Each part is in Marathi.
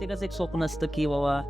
प्रत्येकाचं एक स्वप्न असतं की बाबा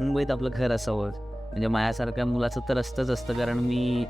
मुंबईत आपलं घर असावं. म्हणजे माझ्यासारख्या मुलाचं तर असतंच असतं कारण मी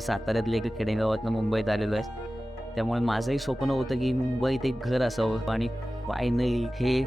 साताऱ्यातल्या एका खेडेगावातनं मुंबईत आलेलो आहे. त्यामुळे माझंही स्वप्न होतं की मुंबईत एक घर असावं आणि फायनली हे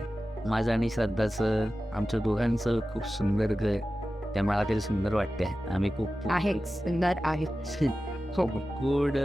माझं आणि श्रद्धाचं आमच्या दोघांचं खूप सुंदर घर त्यामुळे मला ते सुंदर वाटते आम्ही खूप आहे सुंदर आहे गोड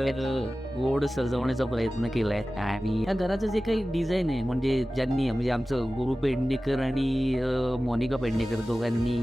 गोड सजवण्याचा प्रयत्न केलाय आणि या घराचं जे काही डिझाईन आहे म्हणजे ज्यांनी म्हणजे आमचं गुरु पेडणेकर आणि मोनिका पेडणेकर दोघांनी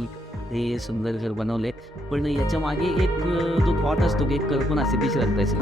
हे सुंदर घर बनवले पण याच्या मागे एक जो थॉट असतो की एक कल्पना असते ती श्रद्धाची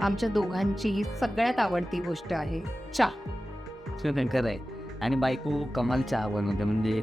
आमच्या दोघांची सगळ्यात आवडती गोष्ट आहे चहा. खरं आहे आणि बायको कमाल चहा बनवते म्हणजे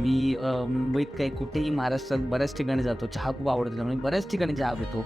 मी मुंबईत काही कुठेही महाराष्ट्रात बऱ्याच ठिकाणी जातो चहा खूप आवडतो त्यामुळे बऱ्याच ठिकाणी चहा पितो.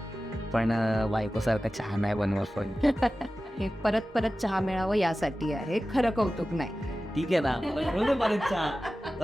पण बायकोसारखा चहा नाही बनवत पण हे परत परत चहा मिळावं यासाठी आहे खरं कौतुक नाही. ठीक आहे ना परत चहा.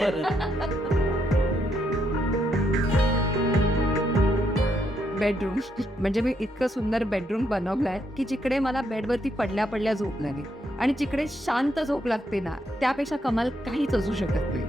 परत. बेडरूम म्हणजे मी इतकं सुंदर बेडरूम बनवलंय की जिकडे मला बेडवरती पडल्या पडल्या झोप लागेल. आणि जिकडे शांत झोप लागते ना त्यापेक्षा कमाल काहीच असू शकत नाही.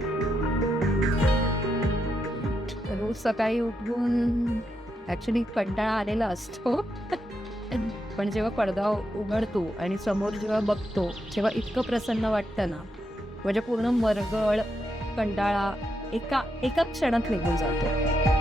रोज सकाळी उठून ॲक्च्युली कंटाळा आलेला असतो. पण जेव्हा पडदा उघडतो आणि समोर जेव्हा बघतो तेव्हा इतकं प्रसन्न वाटतं ना म्हणजे पूर्ण मरगळ कंटाळा एका एका क्षणात निघून जातो.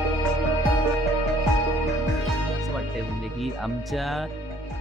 की आमच्या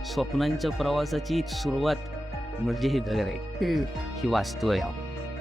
स्वप्नांच्या प्रवासाची सुरुवात म्हणजे हे घर आहे. ही वास्तू आहे.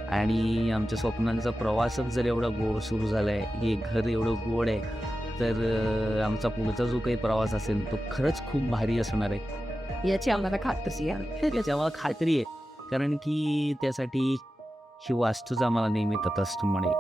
आणि आमच्या स्वप्नांचा प्रवासच जर एवढा गोड सुरू झाला आहे हे घर एवढं गोड आहे तर आमचा पुढचा जो काही प्रवास असेल तो खरंच खूप भारी असणार आहे. याची आम्हाला खात्री आहे. त्याची आम्हाला खात्री आहे. कारण की त्यासाठी ही वास्तूच आम्हाला नेहमी तटस्थ म्हणे.